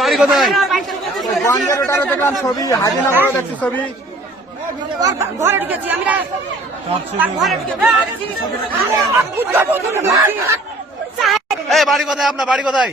বাড়ি কোথায়? গঞ্জের ওটারও দেখলাম ছবি হাজিনগরও দেখছি ছবি। ঘরে ঢুকেছি আমরা বলেছি। সাহেব, এই বাড়ি কোথায় আপনার? বাড়ি কোথায়?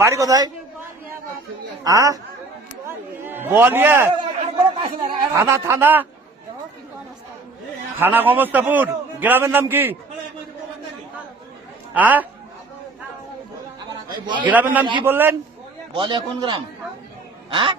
বাড়ি কোথায়? হ্যাঁ বলিয়া। থানা থানা? থানা কমস্তাপুর গ্রামের নাম কি? হ্যাঁ গ্রামের নাম কি বললেন? বলে কোন গ্রাম? হ্যাঁ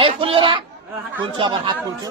এই খুলিওরা খুলছো আবার হাত খুলছো।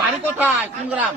বাড়ি কোথায়? কোন গ্রাম?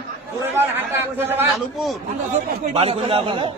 কালুপুর। বাড়ি কোন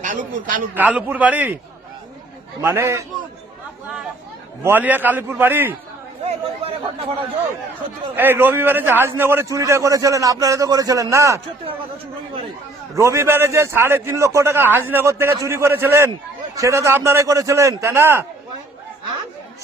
কালুপুর কালুপুর। কালুপুর বাড়ি? মানে বলিয়া কালীপুর বাড়ি? এই, রবিবারে যে হাজনগরে চুরিটা করেছিলেন, আপনারা তো করেছিলেন না? রবিবারে যে সাড়ে তিন লক্ষ টাকা হাজনগর থেকে চুরি করেছিলেন, সেটা তো আপনারাই করেছিলেন, তাই না?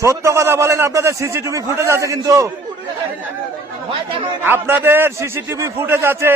সত্য কথা বলেন, আপনাদের সিসিটিভি ফুটেজ আছে কিন্তু। আপনাদের সিসিটিভি ফুটেজ আছে।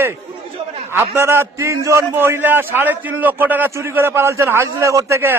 আপনারা তিনজন মহিলা সাড়ে তিন লক্ষ টাকা চুরি করে পালাচ্ছেন হাজিনগর থেকে।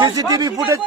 সিসিটিভি ফুটেজ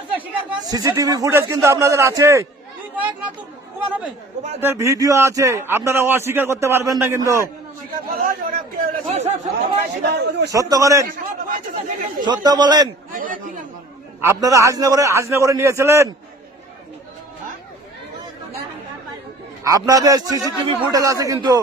সিসিটিভি ফুটেজ কিন্তু আপনাদের আছে। ভিডিও আছে আপনারা অস্বীকার করতে পারবেন না কিন্তু। সত্য বলেন। সত্য বলেন। আপনারা হাজনগরে হাজনগরে নিয়েছিলেন? আপনাদের সিসিটিভি ফুটেজ আছে কিন্তু।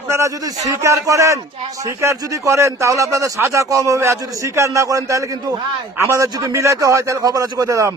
আপনারা যদি স্বীকার করেন স্বীকার যদি করেন তাহলে আপনাদের সাজা কম হবে। আর যদি স্বীকার না করেন তাহলে কিন্তু আমাদের যদি মিলাইতে হয় তাহলে খবর আছে কোথায় দাম?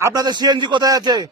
আপনাদের সিএনজি কোথায় আছে?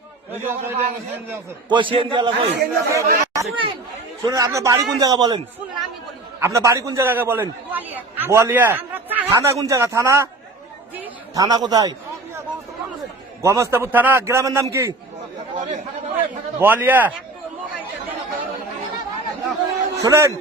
শুনুন, আপনার বাড়ি কোন জায়গা বলেন? আপনার বাড়ি কোন জায়গায় বলেন? চাই- থানা কোন জায়গা? থানা? থানা কোথায়? গমস্তাপুর থানা? গ্রামের নাম কি? তো। শুনেন,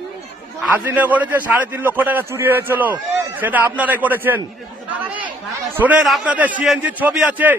আজিনগরে যে সাড়ে তিন লক্ষ টাকা চুরি হয়েছিল, সেটা আপনারাই করেছেন। শুনেন আপনাদের সিএনজির ছবি আছে।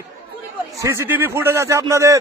সিসিটিভি ফুটেজ আছে আপনাদের।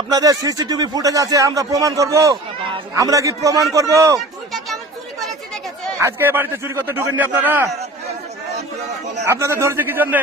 আপনাদের সিসিটিভি ফুটেজ আছে আমরা প্রমাণ করব। আমরা কি প্রমাণ করব? দুইটাকে আমি চুরি করেছি দেখেছে। আজকে এই বাড়িতে চুরি করতে ঢুকেননি আপনারা? আপনাদের ধরেছে কি জন্যে।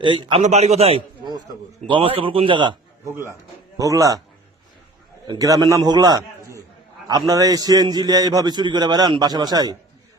এই আপনার বাড়ি কোথায়? গমস্তাপুর কোন জায়গা? হোগলা। হোগলা। গ্রামের নাম হোগলা? আপনারা এই সিএনজি লিয়ে এভাবে চুরি করে বেড়ান বাসা বাসায়?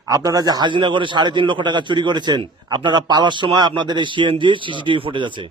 আপনারা যে হাজিনগরে সাড়ে তিন লক্ষ টাকা চুরি করেছেন আপনারা পালার সময় আপনাদের এই সিএনজি সিসিটিভি ফুটেজ আছে।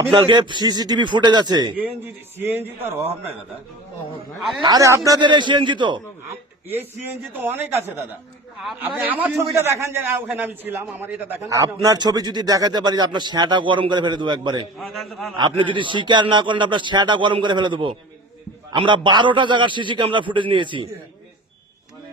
আপনাকে সিসিটিভি ফুটেজ আছে। আরে আপনাদের এই সিএনজি তো? এই সিএনজি তো অনেক আছে দাদা। আমার ছবিটা দেখান যে ওখানে আমি ছিলাম আমার এটা দেখান আপনার ছবি যদি দেখাতে পারি আপনার স্যাঁটা গরম করে ফেলে দেবো একবারে। আপনি যদি স্বীকার না করেন আপনার স্যাঁটা গরম করে ফেলে দেবো। আমরা বারোটা জায়গার সিসি ক্যামেরা ফুটেজ নিয়েছি।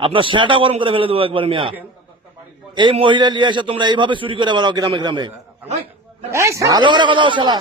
আপনার স্যাঁটা গরম করে ফেলে দেবো একবার মিয়া। এই মহিলা নিয়ে এসে তোমরা এইভাবে চুরি করে বেড়াও গ্রামে গ্রামে। ভালো করে কথা শালা।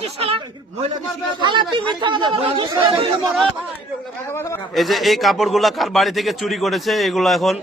এই যে এই কাপড়গুলা কার বাড়ি থেকে চুরি করেছে, এগুলো এখন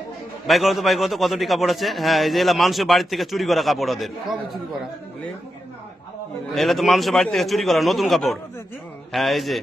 বাই করো তো তো, কতটি কাপড় আছে? হ্যাঁ এই যে এগুলা মানুষের বাড়ি থেকে চুরি করা কাপড় ওদের। এগুলো তো মানুষের বাড়ি থেকে চুরি করা নতুন কাপড়। হ্যাঁ এই যে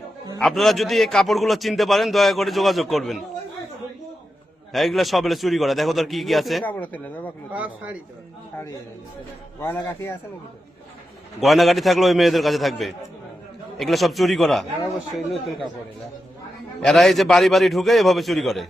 আপনারা যদি এই কাপড়গুলো চিনতে পারেন, দয়া করে যোগাযোগ করবেন। হ্যাঁ এগুলো সব এগুলো চুরি করা। দেখো তোর কি কি আছে? গয়নাগাটি থাকলে ওই মেয়েদের কাছে থাকবে। এগুলো সব চুরি করা। এলা এরা এই যে বাড়ি বাড়ি ঢুকে এভাবে চুরি করে।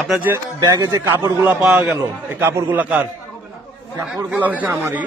আপনার যে ব্যাগে যে কাপড়গুলা পাওয়া গেল, এই কাপড়গুলা কার? কাপড়গুলো হচ্ছে আমারই।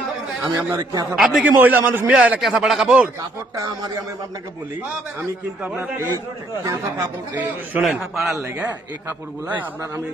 আমি আপনার ক্যাঁথা আপনি কি মহিলা মানুষ? মেয়ে এটা কেঁথা পাড়া কাপড়? কাপড়টা আমারই আমি আপনাকে বলি। আমি কিন্তু আপনার এই ক্যাঁথা কাপড় শোনেন। পাড়ার লেগে এই কাপড়গুলা আপনার আমি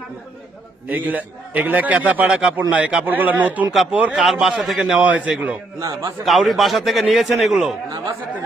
এগুলা এগুলা পাড়া কাপড় না এই কাপড়গুলো নতুন কাপড়। কার বাসা থেকে নেওয়া হয়েছে এগুলো? না কাউরি বাসা থেকে নিয়েছেন এগুলো? না বাসার থেকে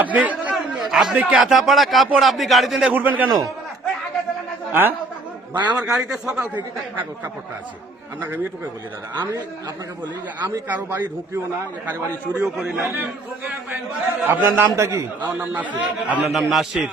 আপনি আপনি কেঁথা পাড়া কাপড় আপনি গাড়িতে নিয়ে ঘুরবেন কেন? হ্যাঁ? ভাই আমার গাড়িতে সকাল থেকে কাপড়টা আছে। আপনাকে আমি এটুকুই বলি দাদা। আমি আপনাকে বলি যে আমি কারও বাড়ি ঢুকিও না কারও বাড়ি চুরিও করি না। আপনার নামটা কি? আমার নাম নাসির। আপনার নাম নাসির।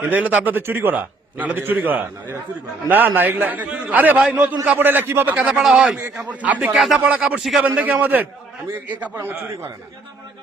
কিন্তু এগুলো তো আপনাদের চুরি করা। এগুলো তো চুরি করা। না, এটা চুরি করা না। না না এগুলা আরে ভাই নতুন কাপড় কীভাবে কাঁথা পড়া হয়? আপনি কাঁথা পড়া কাপড় শিখাবেন নাকি আমাদের? আমি এ- এই কাপড় আমার চুরি করে না।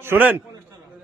শুনেন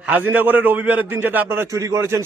হাজিনগরের রবিবারের দিন যেটা আপনারা চুরি করেছেন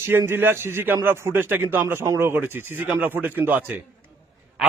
ক্যামেরা ফুটেজটা কিন্তু আমরা সংগ্রহ করেছি। সিসি ক্যামেরা ফুটেজ কিন্তু আছে।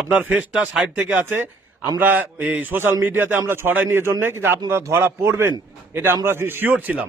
আপনার ফেসটা সাইড থেকে আছে। আমরা এই সোশ্যাল মিডিয়াতে আমরা ছড়াই নিয়ে জন্য কিন্তু আপনারা ধরা পড়বেন। এটা আমরা শিওর ছিলাম।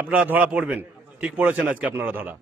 আপনারা ধরা পড়বেন। ঠিক পড়েছেন আজকে আপনারা ধরা।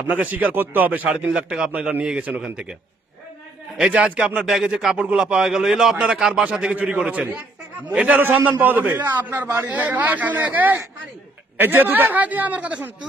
আপনাকে স্বীকার করতে হবে, সাড়ে তিন লাখ টাকা আপনারা নিয়ে গেছেন ওখান থেকে। এই যে আজকে আপনার ব্যাগে যে কাপড়গুলো পাওয়া গেল, এলো আপনারা কার বাসা থেকে চুরি করেছেন? এটারও সন্ধান পাওয়া যাবে। আপনার বাড়ি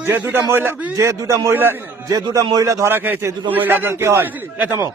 যে দুটা মহিলা যে দুটা মহিলা যে দুটা মহিলা ধরা খেয়েছে দুটো মহিলা আপনার কে হয়? থামো।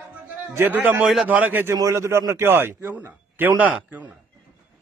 যে দুটা মহিলা ধরা খেয়েছে মহিলা দুটো আপনার কে হয়? কেউ না। কেউ না? কেউ না।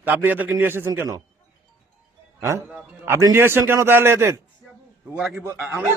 তা আপনি এদেরকে নিয়ে এসেছেন কেন? হ্যাঁ? আপনি নিয়ে এসেছেন কেন তাহলে এদের? ওরা কি বল- আমি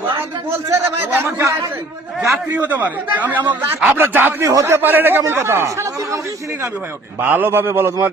বলছে রে ভাই? আমার যা- যাত্রী হতে পারে। আমি আমার আপনার যাত্রী হতে পারে এটা কেমন কথা? আমাকে চিনি না আমি ভাই ওকে। ভালোভাবে বলো তোমার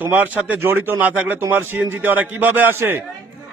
তোমার সাথে জড়িত না থাকলে তোমার সিএনজিতে ওরা কীভাবে আসে?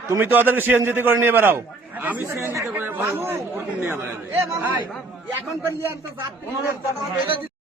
তুমি তো ওদেরকে সিএনজিতে করে নিয়ে বেড়াও। আমি সিএনজিতে করে নিয়ে এখন